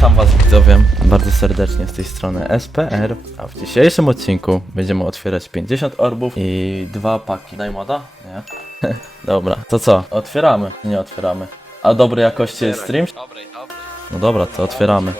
Witam was widzowie bardzo serdecznie z tej strony SPR A w dzisiejszym odcinku będziemy otwierać 50 orbów i dwa paki Daj moda? Nie? Dobra, to co? Otwieramy? Nie otwieramy A dobrej jakości jest stream? Dobrej, dobrej. No dobra, to otwieramy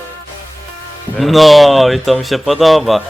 No i to mi się podoba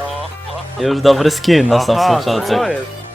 Już dobry skin na sam początek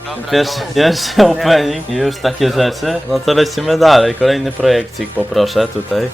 Dobra, Pierwszy, pierwszy opening i już takie rzeczy. No to lecimy dalej. Kolejny projekcik poproszę tutaj.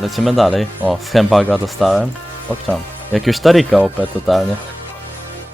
Lecimy dalej. O, z Hembaga dostałem. Okczam. Jakiegoś Tarika OP totalnie.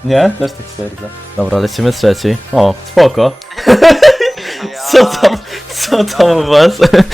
Nie? Też tak stwierdzę. Dobra, lecimy trzeci. O, spoko. Co tam? Co tam u was?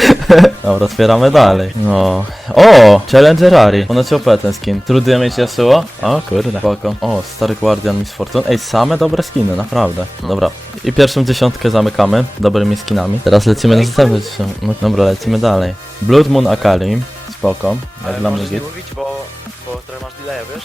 Dobra, otwieramy dalej. No. O! Challengerari. Ponoć OP ten skin. Trudno mieć Yasuo? O kurde. Spoko. O, Stary Guardian Miss Fortune. Ej, same dobre skiny, naprawdę. Dobra. I pierwszą dziesiątkę zamykamy. Dobrymi skinami. Teraz lecimy na dziesiątkę. No, dobra, lecimy dalej. Blood Moon Akali. Spoko. Jak dla mnie możesz nie git. mówić, bo, bo trochę masz delay, wiesz?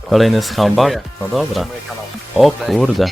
Tak, Kolejny z Humbug. No dobra. Mój kanał. O kurde.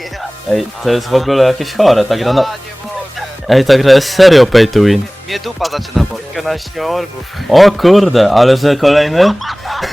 Ej, to jest w ogóle jakieś chore. Ta gra na... Ja nie mogę. Ej, ta gra jest serio pay to win. Mnie dupa zaczyna boleć. 15 orbów. O kurde, ale że kolejny?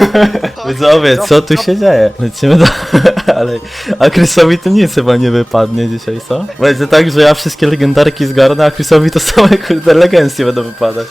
Widzowie, co tu się dzieje? Lecimy do... ale... A Chrisowi to nic chyba nie wypadnie dzisiaj, co? Będzie tak, że ja wszystkie legendarki zgarnę, a Chrisowi to same kurde legencje będą wypadać.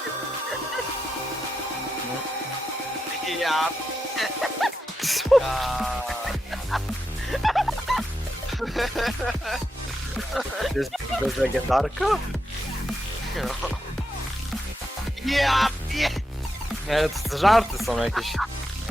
To jest, jest legendarka? Ja. Ja. Nie, to, to żarty są jakieś.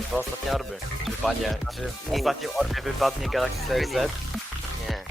To ostatnie orby. Czy panie, czy w ostatnim orbie wypadnie Galaxy Series Z? Nie.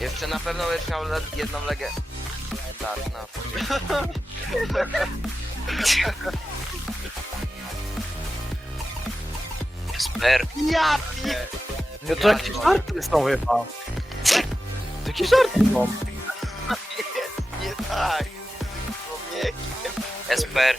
Jeszcze na pewno będziesz miał le jedną legę. Tak, na Sper. Ja. No to jakieś żarty są chyba. To jakieś żarty są. Nie tak. Człowiekiem. Esper.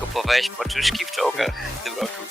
Kupowałeś paczuszki w czołgach w tym roku.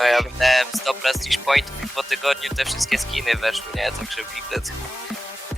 A ja wydałem 100 prestige pointów i po tygodniu te wszystkie skiny weszły, nie? Także Biglet.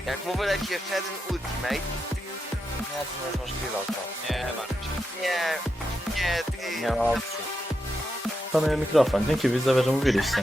Jak mu wyleci jeszcze jeden ultimate, Nie, to nie jest możliwe to. Nie, martw się. nie, nie, ty. Nie ma opcji. Panuję mikrofon, dzięki widzowie, że mówiliście.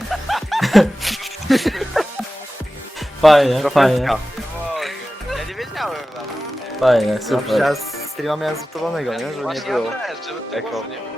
fajnie, fajnie, Profeska. Nie mogę. Ja nie wiedziałem nawet. fajnie, Super. Ja z streama miałem zmutowanego, nie? Żeby nie Właśnie było. ja też, żeby Eko. głosu nie było.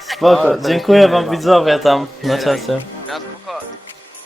Spoko, dziękuję wam widzowie tam na czacie. Na spokojnie.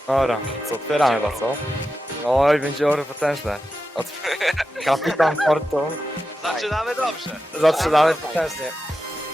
Dobra, co otwieramy chyba, co? Oj, będzie orby potężne. Od... Kapitan Fortun. Zaczynamy dobrze. Zaczynamy potężnie.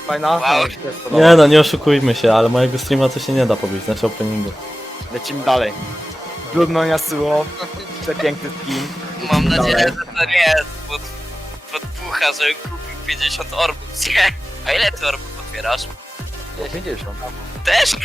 Fajna? Wow. Mi się też podoba. Nie no, nie oszukujmy się, ale mojego streama to się nie da pobić, znaczy openingu. Lecimy dalej. Bloodman Yasuo. Przepiękny skin. Mam nadzieję, Dalej. że to nie jest pod, podpucha, że kupił 50 orbów. Nie. A ile ty orbów otwierasz? 50. Też?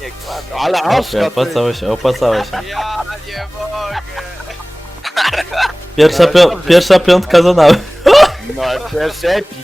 Nie kładę. Ale aż Okej, opłacało się, opłacało się. Ja nie mogę. Pierwsza, pierwsza piątka za nami. No, pierwszy epic.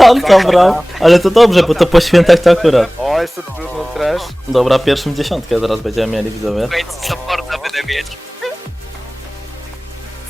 Sam to brał. Ale to dobrze, bo to po świętach to akurat. O, jest to Bloodman Trash. Dobra, pierwszą dziesiątkę zaraz będziemy mieli widzowie. Końcu supporta będę mieć.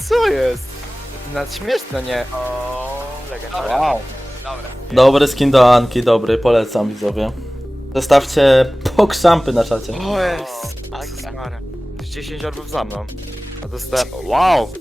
Co jest? Nawet śmieszne, nie? O, legendarny. Wow. Dobra. Dobry skin do Anki, dobry, polecam widzowie. Zostawcie pokrzampy na czacie. O, jest. Jezus Maria. Już 10 orbów za mną. A dostałem... Wow!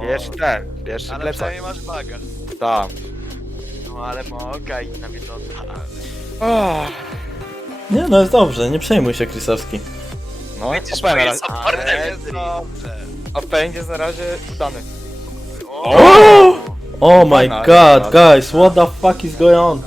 Pierwszy ten, pierwszy Ale plecak. przynajmniej masz baga. Tak. No ale mogę i na mnie to. Nie no, jest dobrze, nie przejmuj się Krisowski. No, Będziesz OP na moim razie. supportem. Ale dobrze. OP jest na razie udany. Oh my god, guys, what the fuck is going on?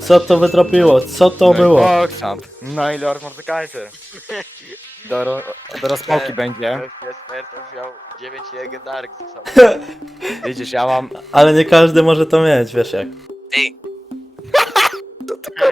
Co to wytropiło? Co to było? Pokrzamp. No i Lord Mordekaiser. Do, ro, do rozpałki będzie. To wziął 9 legendarek ze sobą. Widzisz, ja mam... Ale nie każdy może to mieć, wiesz jak. Ty,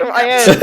A jest!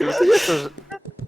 jest to, że...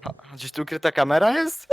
A, Gdzieś tu ukryta kamera jest?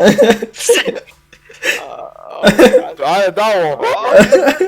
Ale dało! O, jest, jest,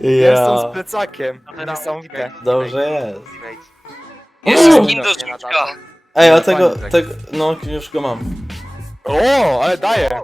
Jestem Ja, z plecakiem. Niesamowite. dobrze jest. jeszcze skin do żuczka. Ej, a tego, tak. tego, no już go mam. O, ale daje!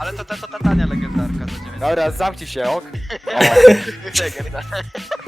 Ale to, to, to, ta tania legendarka za 9. Dobra, zamknij się, ok? Legenda.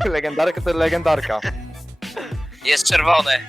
O, legendarka to legendarka. Jest czerwone.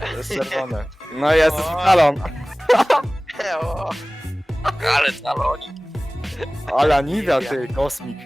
To jest czerwone. No jest talon. O, Ale talonik. Ale Nivea, ty, kosmik.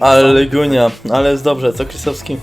Ale Legunia, ale jest dobrze, co Krysowski?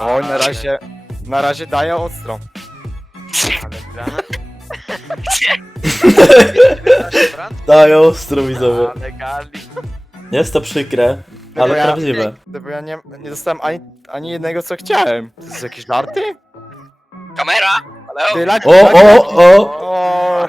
Oj, na razie, na razie daje ostro. Ale granat. Daję ostro widzowie. Ale gali. Jest to przykre, ale ja- prawdziwe. Bo ja nie, nie dostałem ani, ani jednego co chciałem. To jest jakieś żarty? Kamera! Ty, lag, O, lag- o, o! o.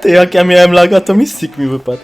Ty jak ja miałem laga, to Mystic mi wypadł.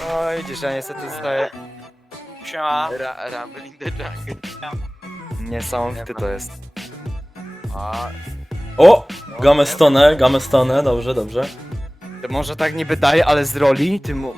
No widzisz, ja niestety zostaję... Siema. Ra, Rumble in the jungle. Niesamowite to jest. A, O! Gamestone, gamestone, dobrze, dobrze. To może tak niby daje, ale z roli, ty mo,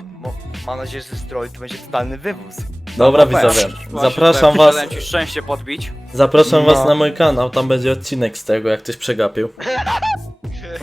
mam nadzieję, że z roli to będzie totalny wywóz. Dobra No, widzowie, Właśnie zapraszam tutaj was, przyszedłem ci szczęście podbić. zapraszam was No. na mój kanał, tam będzie odcinek z tego, jak ktoś przegapił.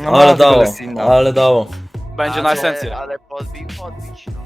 No, Ale to dało, jest inna. ale dało. Będzie na ale- esencję. Ale podbił, podbić, no.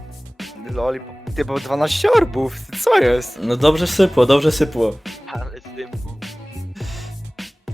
Loli, ty, bo 12 orbów, co jest? No dobrze sypło, dobrze sypło. Ale z typu.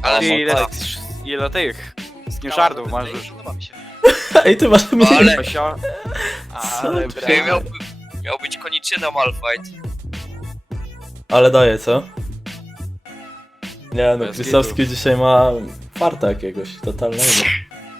Ale Ty, ile, ile tych skrzardów masz już? Podoba mi się. Ej, ty masz mniej. Ale Ale Ej, miał, brawo. miał być koniczyną Malfight. Ale daje, co? Nie no, Bez Krysowski dzisiaj ma farta jakiegoś, totalnego.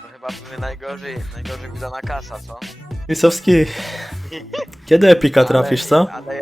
To chyba były najgorzej, najgorzej wydana kasa, co? Krysowski, kiedy Epika trafisz, co? Ale...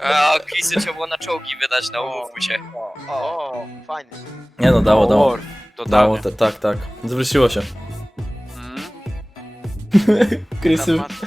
A Chrisy trzeba było na czołgi wydać, no umówmy się. O, o, fajnie. Nie no, dało, dało. Dało, tak, tak. Zwróciło się. Krysy, Tam masz te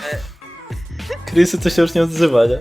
Krysy to się już nie odzywa, nie?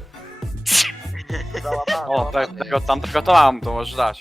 załamane, O, załamane. tego, tamtego to mam, to możesz dać.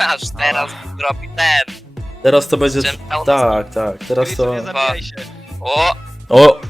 Aż teraz dropi ten. Teraz to będzie... Gemstones. Tak, tak, teraz Chrisu, to... nie zabijaj się. O! O,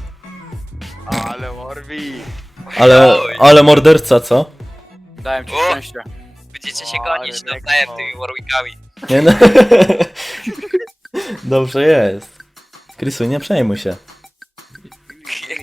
Ale Warwi. ale, ale morderca, co? Dałem ci O! szczęście. Będziecie się O, gonić ale nawzajem lekko. tymi Warwickami. Nie no. Dobrze jest. Krysu, nie przejmuj się.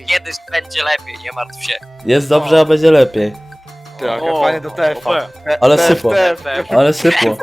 Kiedyś będzie lepiej, nie martw się. Jest dobrze, a będzie lepiej. Ty, jak O, fajnie do TF-a. o, Ale sypło. TF. Ale sypło.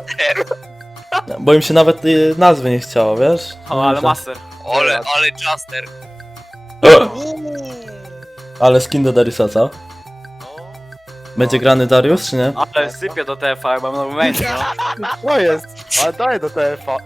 Bo im się nawet y, nazwy nie chciało, wiesz? O, ale master. Ale, ale Juster. Ale skin do Dariusa, co? Będzie grany Darius, czy nie? Ale sypie do TF-a, chyba na momencie, no. Co jest? Ale daje do TF-a.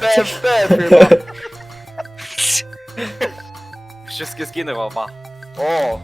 TF, TF chyba. Wszystkie skiny łopa. O!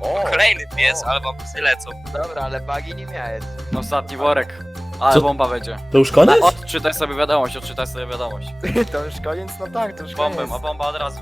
O! Kolejny pies, ale wam psy lecą. Dobra, ale bagi nie miałeś. Ostatni worek. Ale Co? bomba będzie. To już koniec? Odczytaj sobie wiadomość, odczytaj sobie wiadomość. To już koniec? No tak, to już Bombę, koniec. ma bomba od razu.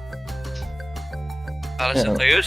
Ale Nie że no. to już?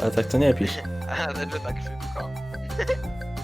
Ale tak to nie pisz. Ale że tak szybko.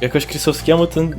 Jakoś Krysowskiemu ten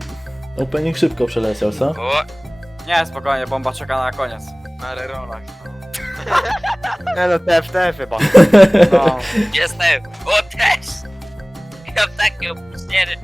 opening szybko przeleciał, co? O! Nie, spokojnie, bomba czeka na koniec. Na rerolach, no. Nie no, TF, TF chyba. No. Jestem! O też! Ja mam takie opóźnienie.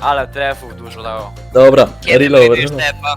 Ale TF-ów dużo dało. Dobra, Kiedy reload. wyjdziesz tepa?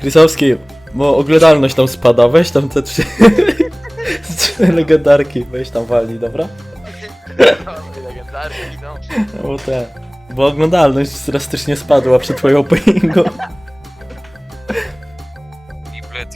Krysowski, bo oglądalność tam spada, weź tam te trzy, trzy legendarki, weź tam wali, dobra? Legendarki, no. No Bo te, bo oglądalność drastycznie spadła przy twoim openingu. I blet.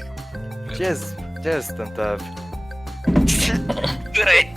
Gdzie jest, gdzie jest ten TF? Której?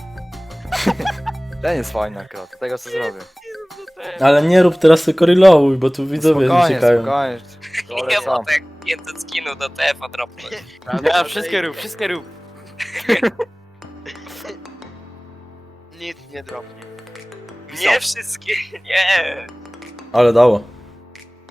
Ten jest fajny akurat, tego co zrobię. Ale nie rób teraz tylko reload, bo tu widzowie Spokojnie, uciekają. spokojnie. Nie Wolę ma sam. tak 500 skinów do TF-a dropnąć. Nie, wszystkie rób, wszystkie rób. Nic nie dropnie. Nie wszystkie, nie. Ale dało.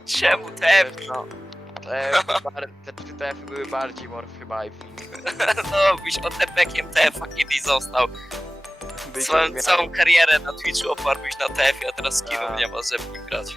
Czemu TF? No. Te, bar- te trzy TF były bardziej morf chyba i No, byś OTP-kiem TF-a kiedyś został. Swoją całą karierę na Twitchu oparłbyś na TF-ie, a teraz skinów Tak. nie ma, żeby w nim grać.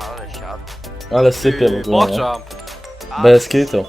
Ale siadł. Ale sypie w ogóle. nie? Bez kitu.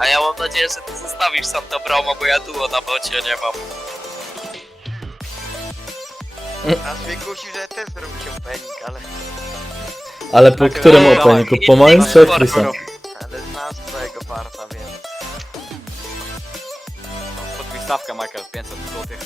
A ja mam nadzieję, że ty zostawisz sam to Broma, bo ja duo na bocie nie mam. Nas mnie kusi, że też zrobił się penik, ale... Ale po którym openingu? Po moim czy od Chrisa? Stawkę, Michael, 500 zł.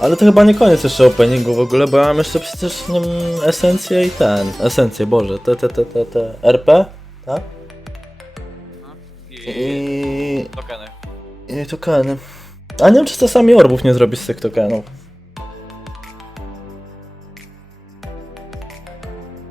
Ale to chyba nie koniec jeszcze openingu w ogóle, bo ja mam jeszcze przecież nie wiem, esencję i ten. Esencję, Boże, te, te, te, te, te. RP? Tak? I I... tokeny. I tokeny. A nie wiem, czy czasami orbów nie zrobisz z tych tokenów.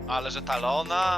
Ale że talona?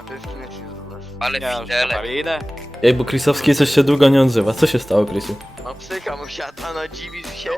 A ty skiny czy zdobywasz? Ale Nie, już fidele. Katariny. Ej, bo Chrisowski coś się długo nie odzywa. Co się stało, Chrisu? No psycha mu siadła, no dziwi się.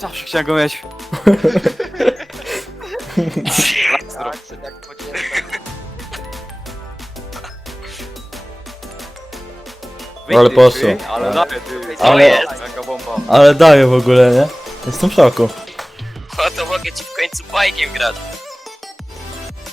Zawsze chciałem go mieć. Tak, tak. Ale poszło. Ale daję, ty. Ale- Jaka bomba. Ale daje w ogóle, nie? Jestem w szoku. O, to mogę ci w końcu bajkiem grać.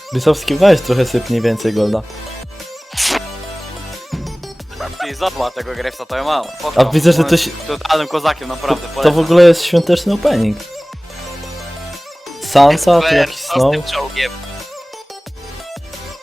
Chrisowski weź trochę sypnij więcej golda. Ty zobacz tego Gravesa, to ja mam. A widzę, że to się- Totalnym kozakiem, naprawdę, To polecam. w ogóle jest świąteczny opening. Sansa, tu jakiś z snow. tym czołgiem?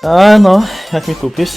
A no, jak mi kupisz?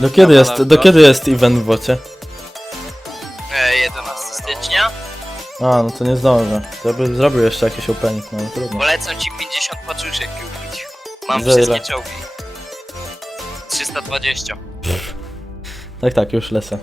Do kiedy jest, do kiedy jest event w wocie? E, 11 stycznia. A, no to nie zdążę. To ja bym zrobił jeszcze jakiś opening, no ale trudno. Polecam ci 50 paczuszek kupić. Mam Za wszystkie ile? czołgi. 320. Tak, tak, już lecę.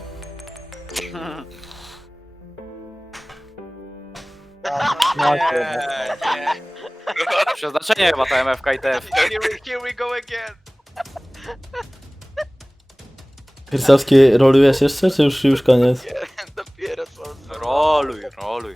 Przeznaczenie chyba ta MFK i TF. Here we, here we go again. Krysowski, rolujesz jeszcze, czy już, już koniec? Dopiero on Roluj, roluj.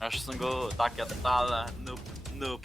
Aż są go takie totalne, noob, noob.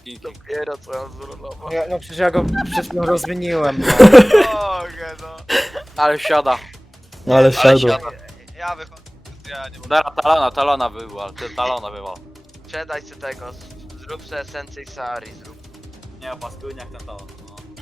Skinki. Dopiero co on zrulował. Ja, no przecież ja go przed chwilą rozmieniłem. Mogę no. Ale siada. No ale siadł. siada. Ja wychodzę. Ja nie mogę. Dara talona, talona była, ty talona była. Sprzedaj sobie tego, z- zrób sobie esencję Sari, zrób Nie, paskudniak ten talon.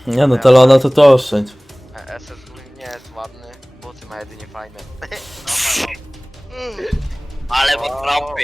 No. Nie no, talona to to oszczędź. E, SS nie jest ładny, buty ma jedynie fajne. Ale wam trampy.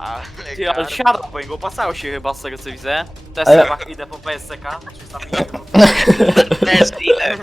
Ale Ty, ale garb- siada, bo jego opasało się chyba z tego co widzę. A ja- Tesla idę po PSCK, 350. Też ile?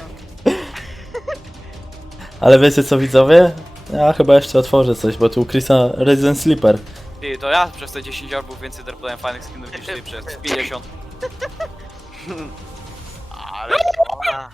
Ale wiecie co widzowie? Ja chyba jeszcze otworzę coś, bo tu u Chrisa Resident Sleeper. Ty, to ja przez te 10 orbów więcej dropnąłem fajnych skinów niż ty przez 50. Ale ona.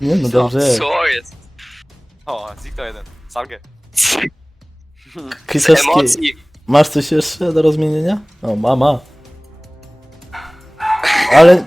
Nie no, dobrze. Co jest? O, Zikto jeden. Salgę. Z Chrisowski, emocji. masz coś jeszcze do rozmienienia? O, mama. Ale,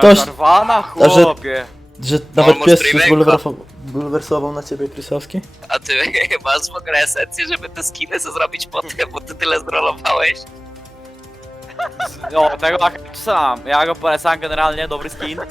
Toż- Karwana, a że- chłopie. że nawet Almost pies się zbulwersował bulwersował na ciebie, Chrisowski? A ty masz w ogóle esencję, żeby te skiny co zrobić potem, bo ty tyle zrolowałeś. No, tego tak sam. Ja go polecam generalnie, dobry skin.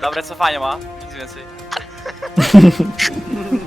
Dobre cofanie ma, nic więcej.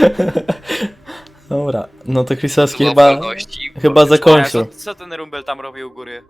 Dobra, no to Chrisowski Było chyba, wolności. chyba zakończył. Co, co ten Rumble tam robił u góry?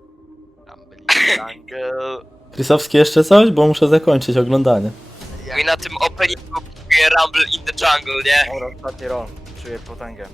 Tam byli jungle. Chrisowski jeszcze coś? Bo muszę zakończyć oglądanie. I na tym openingu kupuję Rumble in the Jungle, nie? Dobra, ostatni rol. Czuję potęgę.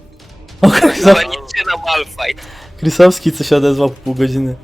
O, Chrisow- Dzwonicie na Malfight. Chrisowski co się odezwał po pół godziny.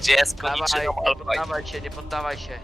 Gdzie jest koniczy Dawaj, na nie Malfight? poddawaj się, nie poddawaj się.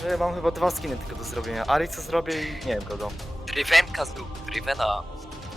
Że mam chyba dwa skiny tylko do zrobienia. Ari co zrobię i nie wiem kogo. Drivenka zrób, Drivena.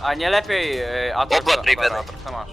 A nie lepiej e, Atroxa, Oba Driveny. dobra, Atroxa masz.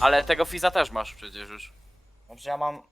Ale tego Fiza też masz przecież już. Znaczy ja mam...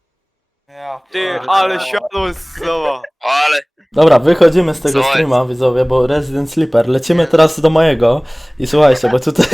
Ja, Ty, pierdolę. ale siadło znowu. Ale Dobra, wychodzimy z tego Co streama, widzowie, bo Resident Sleeper. Lecimy teraz do mojego i słuchajcie, bo tutaj,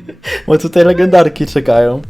bo tutaj legendarki czekają.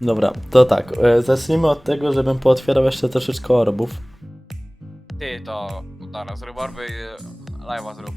Dobra, to tak, e, zacznijmy od tego, żebym pootwierał jeszcze troszeczkę orbów. Ty, to dobra, zrób orby i live'a zrób.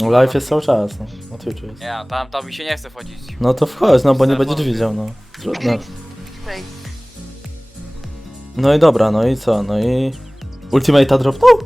No, live jest cały czas, no, na Twitchu jest. Nie, tam, tam mi się nie chce wchodzić. No to wchodź, no bo nie będziesz widział, no. Trudno. Ej, No i dobra, no i co, no i... Ultimate'a dropnął?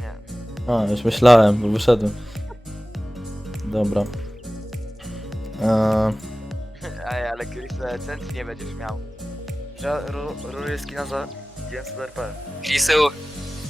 Nie. A, już myślałem, bo wyszedłem. Dobra. Eee, ale Chris esencji nie będziesz miał. Że roluję skina za GMC RP. Kisu,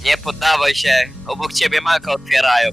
Nie poddawaj się, obok ciebie maka otwierają.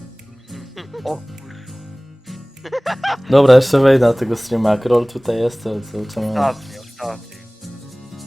Dobra, jeszcze wejdę na tego streama, jak roll tutaj jest, to co czemu... Ostatni, ostatni.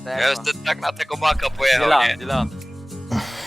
Ja już ten, tak na tego maka pojechał, Dylan, nie? Dylan.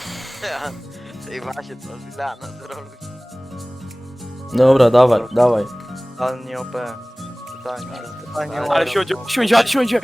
Tej właśnie co Zilana zrobił. Dobra, dawaj, dawaj. Totalnie OP. Totalnie, totalnie. Ale siądzie, siądzie, siądzie!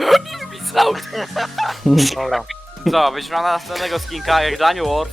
Dobra. Co, byś miał na następnego skinka jak Daniel Ward?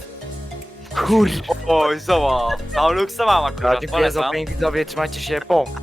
Kurde. Oj, zobacz. Tam Luxa mam Ja akurat, dziękuję za polecam. opinie widzowie, trzymajcie się, pom.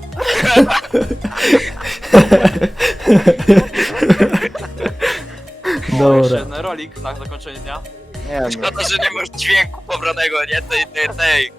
O, Dobra. jeszcze jeden rolik na zakończenie dnia. Nie no. Szkoda, że nie masz dźwięku pobranego, nie? Tej, tej, tej.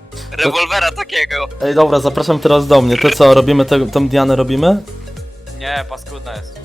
Rewolwera takiego. Ej, dobra, zapraszam teraz do mnie. To co, robimy te, tą Dianę robimy? Nie, paskudna jest.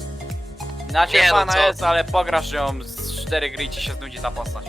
Znaczy Nie, no co? jest, ale pograsz ją z 4 gry i ci się znudzi ta postać.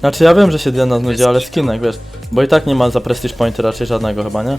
Znaczy ja wiem, że się Diana znudzi, ale skinek, wiesz. Bo i tak nie ma za Prestige Pointy raczej żadnego chyba, nie?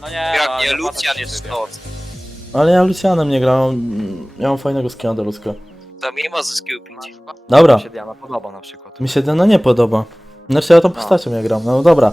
No nie, Jak nie, ale Lucian jest noc. Ale ja Lucianem nie grałem. mm, Ja mam fajnego skina do ludzka. To mi możesz kupić. Dobra, Mi się Diana podoba na przykład. mi się Diana nie podoba. Znaczy ja tą postacią nie gram, no dobra.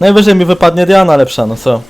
Najwyżej mi wypadnie Diana lepsza, no co?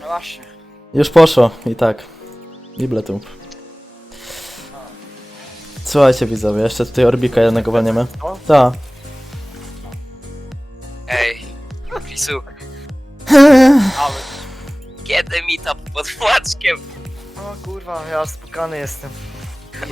No właśnie. Już poszło i tak. Bibletum. Słuchajcie widzowie, jeszcze tutaj Orbika jednego walniemy. Co? Tak. Ej, Krisu, Ale kiedy mi tam pod maczkiem? O kurwa, ja spukany jestem.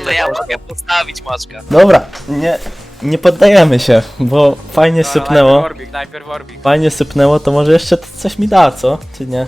To ja mogę postawić maczka. Dobra, nie, nie poddajemy się, bo fajnie Dobra, sypnęło. Najpierw Orbik, najpierw Orbik. Fajnie sypnęło, to może jeszcze coś mi da, co? Czy nie?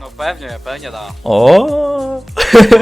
No pewnie, pewnie da. O,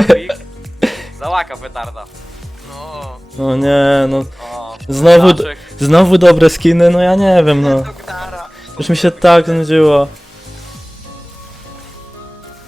Orbik. Załaka petarda. No. No nie, no O, Znowu d- znowu dobre skiny, no ja nie wiem, no. Doktara. Już mi się tak znudziło.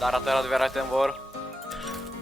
Dara teraz odbierać ten wor.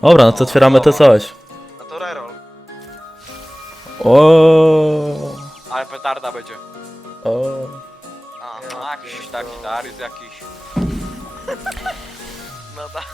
Dobra, no to otwieramy to coś. O, Ale petarda będzie. o. Aha. Jakiś taki Darius jakiś. No tak.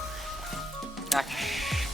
Jakiś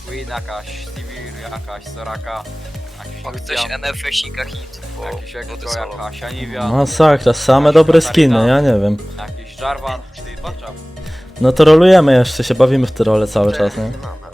Queen, jakaś Sivir, jakaś Soraka. Jakiś Ma ktoś Lucian, NFS-ika hit, bo jakiś wody Ekko, solo. jakaś Aniwia, Masakra, same dobre skiny, ja nie wiem. jakiś Jarvan. Ty patrzam. No to rolujemy jeszcze, się bawimy w te role cały czas, nie? No dobra.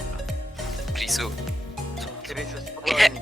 Krisu, Krysiu spokojnie.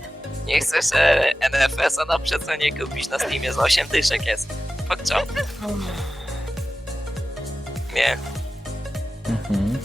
Nie chcesz e, NFS-a na przecenie kupić na Steamie za 8 tyszek jest. Podczas. Nie, Mhm.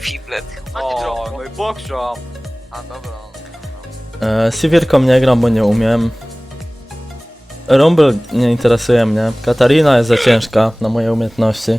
Fiblet. O, no i Boksham. A dobra. E, Siwirką nie gram, bo nie umiem. Rumble nie interesuje mnie. Katarina jest za ciężka na moje umiejętności.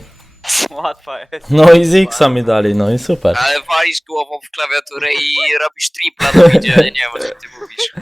Łatwa jest. No i Zixa mi dali, no i super. Ale walisz głową w klawiaturę i robisz tripla na widzie, nie wiem o czym ty mówisz.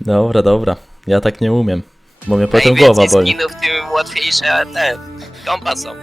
Dobra, dobra. Ja tak nie umiem. Bo mnie potem Najwięcej głowa boli. skinów, tym łatwiejsze te kompa są.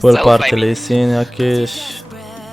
Full zaufaj party mi. listing jakieś...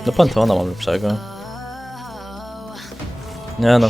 No Pantona mam lepszego. Nie no.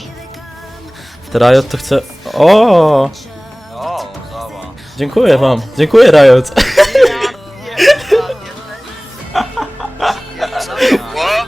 Te Riot to chce... O! O, zobacz. Dziękuję wam. Dziękuję Riot. O,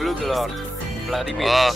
Bloodlord. Vladimir. o,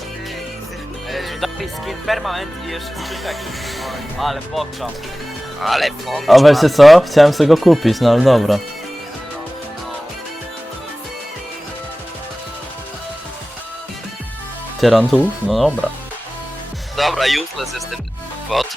Że dali skin permanent i jeszcze skrzynek. Ale Boksham. ale font. A wiecie co? Chciałem sobie go kupić, no ale dobra. Tyrantów? No dobra. Dobra, useless jest ten bot.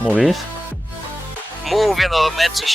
Mówisz? Mówię no,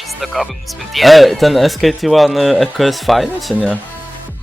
z nokowym ósmym Ej, ten SKT1 Echo jest fajny czy nie?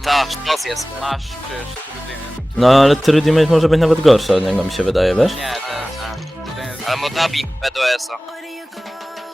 Ta, sztos jest. Masz przecież trudny. No ale 3D Mate może być nawet gorszy od niego mi się wydaje, wiesz? Nie, ten, ten jest Ale ma dubbing PDS-a.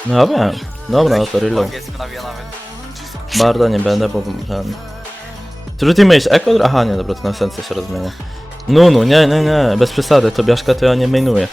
No ja wiem. Dobra, no to reload. nawet. Barda nie będę, bo ten... 3D Mate Echo? Aha, nie, dobra, to na sensę się rozmienia. Nunu, nie, nie, nie, bez przesady, Tobiaszka to ja nie mainuję.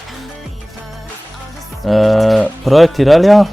Eee, projekt Irelia?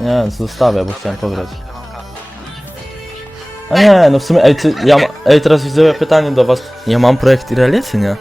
Nie, zostawię, bo chciałem pograć. A nie, no w sumie, ej, ty, ja, ma- ej, teraz widzę pytanie do was. Ja mam projekt Irelia, czy nie?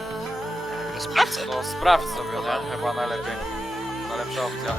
Sprawdzę. No sprawdź sobie, nie? Chyba najlepiej. Najlepsza opcja.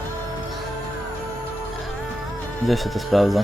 Gdzie się to sprawdza?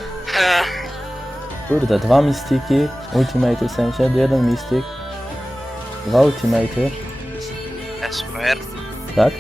Kurde, dwa mistiki, ultimate w sensie, jeden mistik, dwa ultimaty, Esper. tak?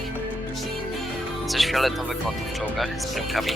Coś fioletowe konto w czołgach z bramkami.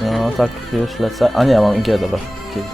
No tak już lecę. A nie, mam IG, dobra. Okej.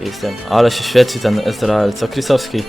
Jestem. Ale się świeci ten Ezrael. Co Krisowski?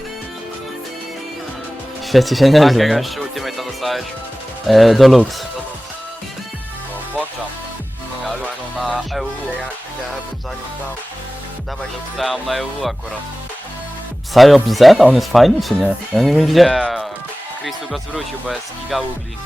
Świeci się Tak, nieźle, jak nie? jeszcze ultimate'a dostałeś. E, Deluxe. No, Bokczam. No, Ja właśnie, lecą na właśnie. EU. Ja, ja bym za nią dał. Dawaj się. Dostałem na EU akurat. Psyop Z? A on jest fajny czy nie? Ja nie wiem gdzie. Nie, Chrisu go zwrócił, bo jest giga ugli.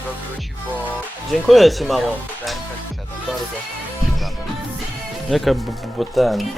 Krysu go wrócił, bo... Dziękuję ci mamo. Zerfę sprzedał. Bardzo. Jaka, bo, bo ten...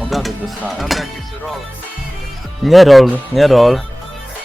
Obiadek dostałem. Dobra, jakiś roll. Nie roll, nie roll.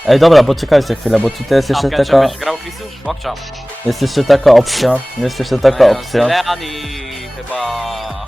Ej dobra, bo czekajcie chwilę, bo tutaj jest jeszcze taka... grał? Bokczam. Jest jeszcze taka opcja. Jest jeszcze taka opcja. Leon i chyba...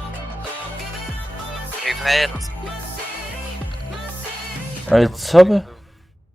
Rivera. Ej, co by...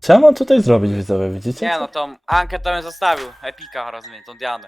Co ja mam tutaj zrobić widzowie, widzicie? Nie no, tą Ankę to bym zostawił. Epika rozumiem, tą Dianę.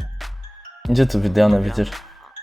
Gdzie tu widziane widzisz?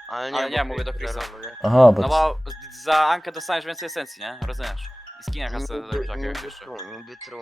Ale Ale nie, bo mówię do Chrisa. nie? Aha, bo... No bo za Ankę dostaniesz więcej esencji, nie? Rozumiesz? I skina sobie zrobisz jakiegoś Niby jeszcze. true, niby true.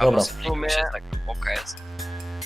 Dobra. Albo splikuj się tak, jest.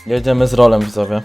Jedziemy z rolem widzowie.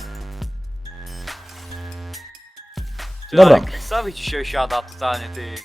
Ty, Dobra. ale Chrisowi ci się siada totalnie, ty.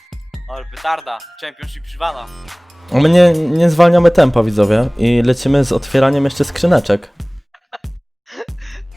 Ale petarda, championship przywana. My nie, nie zwalniamy tempa widzowie i lecimy z otwieraniem jeszcze skrzyneczek.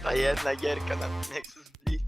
Ta jedna gierka na Nexus Blitz.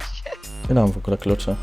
Ile mam w ogóle klucze?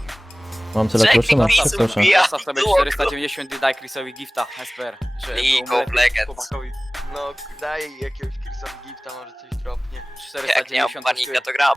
Mam tyle Czekaj, kluczy? Mam trzy klucze. Ja Zostaw sobie było 490 i daj Chrisowi gifta, SPR. Że League of Legends. chłopakowi. No, daj jakiegoś Chrisowi gifta, może coś dropnie. Jak nie mam 490 panika, kosztuje. to gram.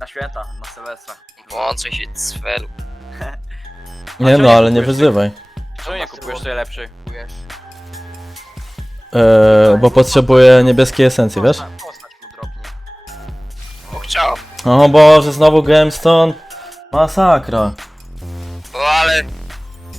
Na święta, na Sylwestra. Włączę się z felu. Nie no, ale nie wyzywaj. Czemu nie kupujesz tej lepszej? Kupujesz. Eee, bo potrzebuję niebieskiej esencji, wiesz? Postać- Postać mu dropnie. Bo chciałem. O Boże, znowu Gemstone. Masakra. Bo ale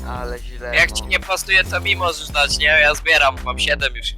Ale źle, jak no. ci nie pasuje, to mi możesz dać, nie? Ja zbieram, mam 7 już.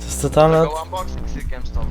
To jest totalne... Tylko unboxing z tobą.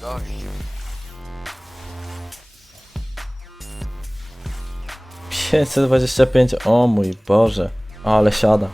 Dość. Pięćset dwadzieścia pięć. o mój Boże. Ale siada.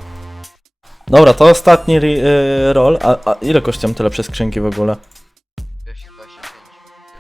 Dobra, to ostatni ri- y, roll. A, a ile kosztują tyle przez skrzynki w ogóle? 225.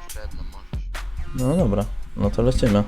Jeszcze jedno możesz. No dobra, no to lecimy.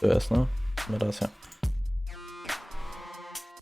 Tu jest, no. Rację.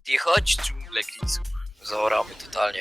Ty chodź dżunglę, Krisu. Zaoramy totalnie.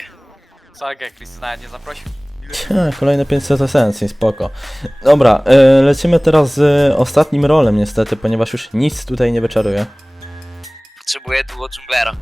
Jak Chris nawet nie zaprosił? Cia, Kolejne 500 esencji, spoko. Dobra, y, lecimy teraz z ostatnim rolem niestety, ponieważ już nic tutaj nie wyczaruję. Potrzebuję duo dżunglera.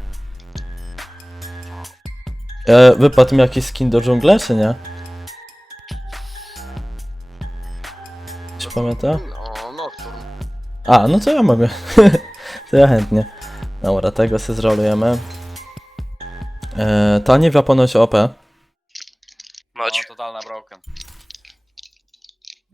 E, wypadł mi jakiś skin do dżungli, czy nie? Czy pamięta? No, Nocturne. A, no to ja mogę. to ja chętnie. Dobra, tego sobie zrolujemy. E, ta ponoć OP. Chodź.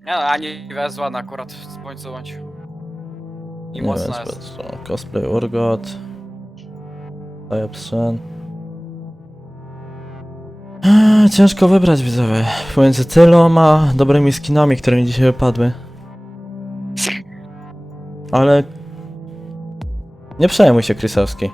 Nie no, ani wezła na akurat, bądź co bądź. I Nie mocna wiem, jest. co, Cosplay Urgot. Diopsen. Eee, Ciężko wybrać widzowie. Pomiędzy tyloma dobrymi skinami, które mi dzisiaj wypadły. Ale... Nie przejmuj się, Krysowski.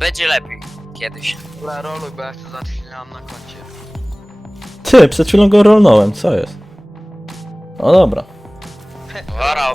Będzie lepiej. Kiedyś. Dobra, roluj, bo ja chcę na koncie. Ty, przed chwilą go rolnąłem, co jest? O dobra. Wara.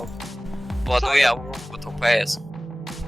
Ładuję, bo to PS.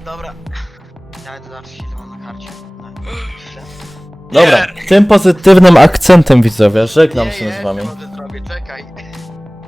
Dobra. Zacząć ile mam na karcie. Dobra, tym pozytywnym akcentem widzowie, żegnam Nie, się nie, z wami. może zrobię, czekaj.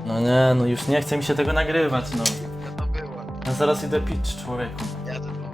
No nie, no już nie chce mi się tego nagrywać, no. Co to było? Ja zaraz idę pić, człowieku. Ja to było.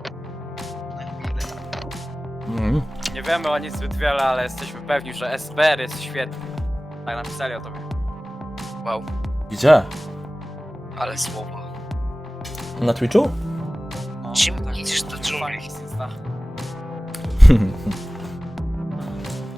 Na chwilę. Mm. Nie wiemy o nic zbyt wiele, ale jesteśmy pewni, że SPR jest świetny. Tak napisali o tobie. Wow. Gdzie? Ale słowa. Na Twitchu? No, Czym idziesz do dżungli?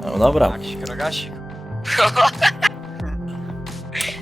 No dobra. Jakiś krogasik.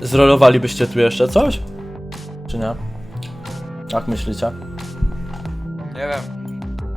Zrolowalibyście tu jeszcze coś? Czy nie? Jak myślicie? Nie wiem.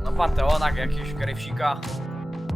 No Panteonak, jakiegoś Gravesika.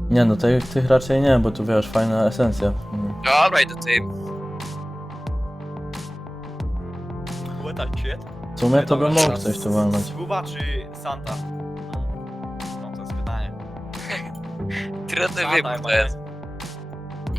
Nie no, tych, tych raczej nie, bo tu wiesz, fajna esencja. Mm. Dobra, idę tym. Łeta shit. W sumie to by mógł coś tu walnąć. Guba czy Santa? No to jest pytanie. Trudny wybór to jest.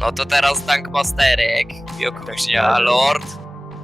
No to teraz Tankmasterek, Biokuźnia, Lord.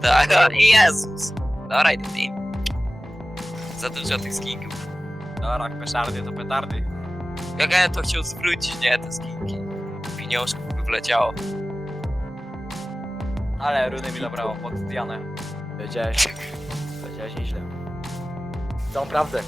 Tak, i Jezus. Dobra, idę ty. Za dużo tych skinków. Dobra, petardy to petardy. Jak ja to chciał zwrócić, nie, te skinki. Pieniążków by wleciało. Ale runy mi zabrało pod Dianę. Wiedziałeś. Wiedziałeś nieźle. Całą prawdę.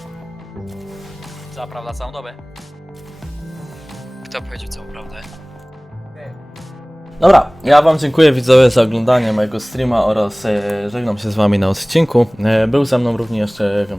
Co prawda całą dobę. Kto powiedział całą prawdę? Dobra, ja wam dziękuję widzowie za oglądanie mojego streama oraz e, żegnam się z wami na odcinku. E, był ze mną również jeszcze e,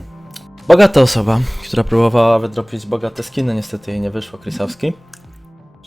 bogata osoba, która próbowała wydropić bogate skiny, niestety jej nie wyszło, Krysowski.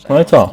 No i co?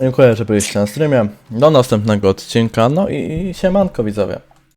Dziękuję, że byliście na streamie. Do następnego odcinka, no i, i siemanko widzowie.